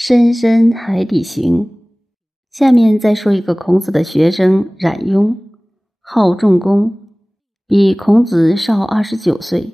深深海底行。下面再说一个孔子的学生冉雍，号仲弓，比孔子少二十九岁，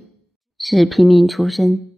是平民出身。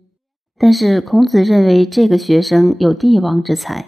但是孔子认为这个学生有帝王之才。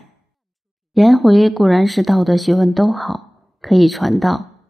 颜回固然是道德学问都好，可以传道，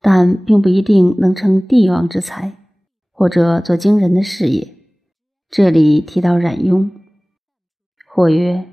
但并不一定能成帝王之才，或者做惊人的事业。这里提到冉雍，或曰：“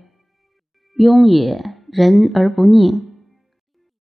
雍也，仁而不佞。”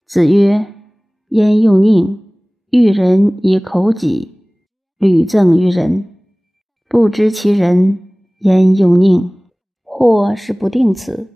子曰：“焉用佞？欲人以口己，屡赠于人，不知其人，焉用佞？”或是不定词。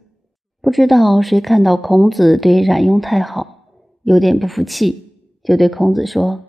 不知道谁看到孔子对冉雍太好，有点不服气，就对孔子说：“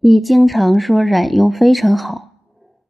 你经常说冉雍非常好，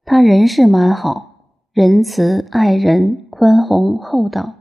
他人是蛮好，仁慈爱人，宽宏厚道，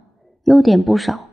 优点不少，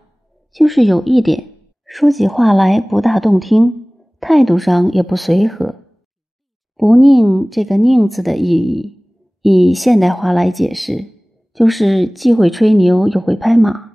就是有一点，说起话来不大动听，态度上也不随和。不佞这个佞字的意义，以现代话来解释，就是既会吹牛又会拍马。”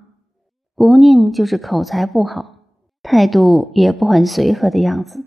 不佞就是口才不好，态度也不很随和的样子。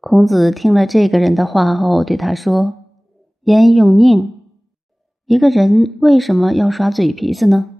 孔子听了这个人的话后，对他说：“焉用佞？一个人为什么要耍嘴皮子呢？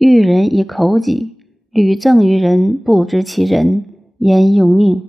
遇人以口己，屡赠于人，不知其人，焉用佞？”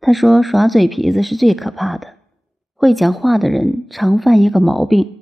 他说：“耍嘴皮子是最可怕的。会讲话的人常犯一个毛病，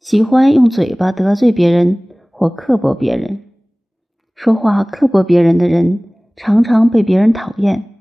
喜欢用嘴巴得罪别人或刻薄别人。”说话刻薄别人的人，常常被别人讨厌。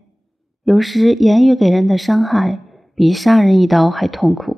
有时言语给人的伤害比杀人一刀还痛苦。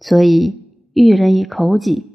所以，遇人以口己，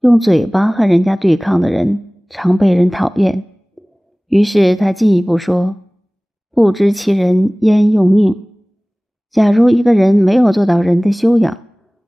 用嘴巴和人家对抗的人，常被人讨厌。于是他进一步说：“不知其人，焉用佞？假如一个人没有做到人的修养，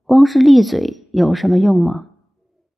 光是利嘴有什么用吗？”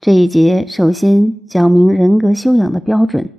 这一节首先讲明人格修养的标准，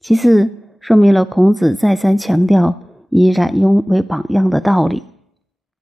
其次说明了孔子再三强调以冉雍为榜样的道理。